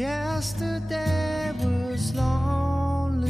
Yesterday was lonely.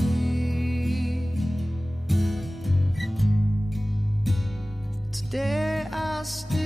Today I still.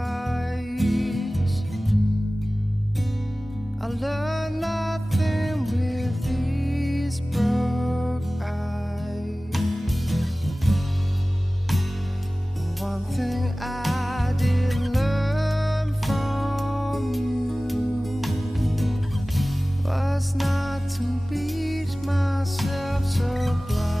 hard to beat myself so blind.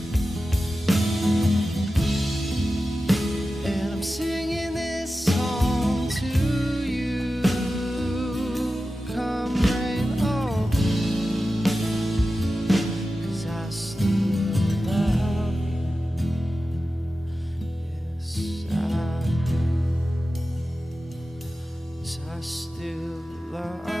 still love.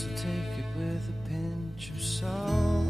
So take it with a pinch of salt.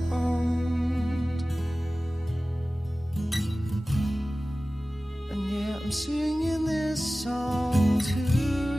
And yeah, I'm singing this song to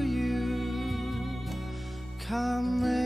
you, comrade.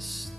past.